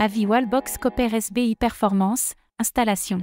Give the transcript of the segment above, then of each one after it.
Avis Wallbox Copper SB e-Performance, installation.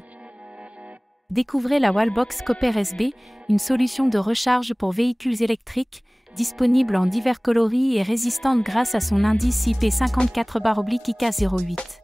Découvrez la Wallbox Copper SB, une solution de recharge pour véhicules électriques, disponible en divers coloris et résistante grâce à son indice IP54-IK08.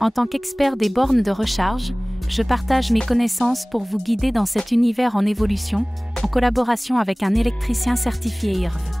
En tant qu'expert des bornes de recharge, je partage mes connaissances pour vous guider dans cet univers en évolution, en collaboration avec un électricien certifié IRV.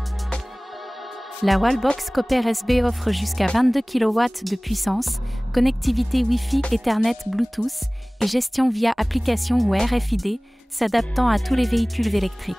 La Wallbox Copper SB offre jusqu'à 22 kW de puissance, connectivité Wi-Fi, Ethernet, Bluetooth et gestion via application ou RFID, s'adaptant à tous les véhicules électriques.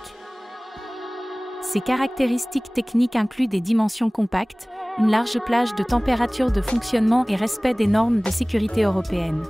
Ses caractéristiques techniques incluent des dimensions compactes, une large plage de température de fonctionnement et respect des normes de sécurité européennes.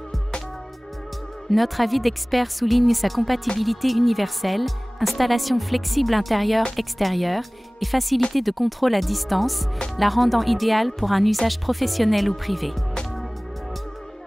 Notre avis d'expert souligne sa compatibilité universelle, installation flexible intérieur-extérieur et facilité de contrôle à distance, la rendant idéale pour un usage professionnel ou privé.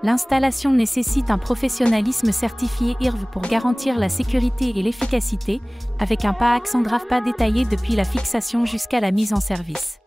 L'installation nécessite un professionnalisme certifié IRV pour garantir la sécurité et l'efficacité, avec un pas accent grave pas détaillé depuis la fixation jusqu'à la mise en service.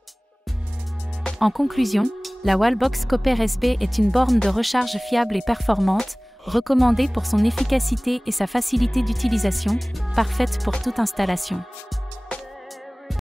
En conclusion, la Wallbox Copper SB est une borne de recharge fiable et performante, recommandée pour son efficacité et sa facilité d'utilisation, parfaite pour toute installation.